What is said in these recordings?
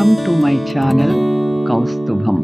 Welcome to my channel Kaustubham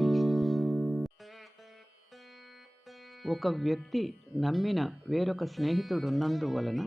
ఒక వ్యక్తి నమ్మిన వేరొక స్నేహితుడు ఉన్నందువలన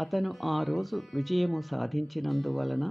అతను ఆ రోజు విజయము సాధించినందువలన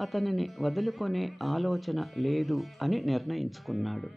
అతనిని వదులుకొనే ఆలోచన లేదు అని నిర్ణయించుకున్నాడు.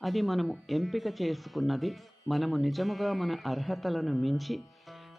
అది మనము ఎంపిక చేసుకున్నది మనము నిజముగా మన అర్హతలను మించి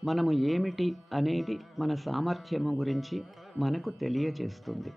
మనము ఏమిటి అనేది మన సామర్థ్యము గురించి మనకు తెలియజేస్తుంది.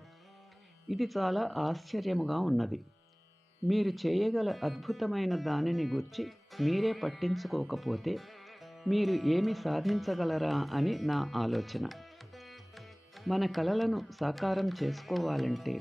ఇది చాలా ఆశ్చర్యముగా ఉన్నది. మీరు చేయగల అద్భుతమైన దానిని గుర్చి మీరే పట్టించుకోకపోతే మీరు ఏమి సాధించగలరా అని నా ఆలోచన. మన కలలను సాకారం చేసుకోవాలంటే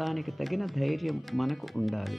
దానికి తగిన ధైర్యం మనకు ఉండాలి.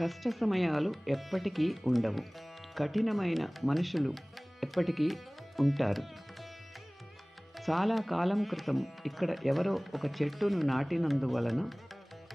కష్ట సమయాలు ఎప్పటికీ ఉండవు. కఠినమైన మనుషులు ఎప్పటికీ ఉంటారు. చాలా కాలం క్రితం ఇక్కడ ఎవరో ఒక చెట్టును నాటినందువలన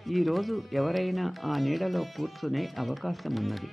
ఈరోజు ఎవరైనా ఆ నీడలో కూర్చునే అవకాశం ఉన్నది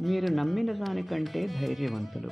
మీరు నమ్మిన దానికంటే ధైర్యవంతులు.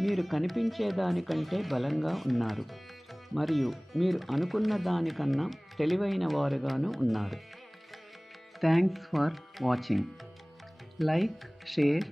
మీరు కనిపించే దానికంటే బలంగా ఉన్నారు. మరియు మీరు అనుకున్న దానికన్నా తెలివైన వారుగాను ఉన్నారు. Thanks for watching like share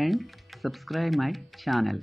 and subscribe my channel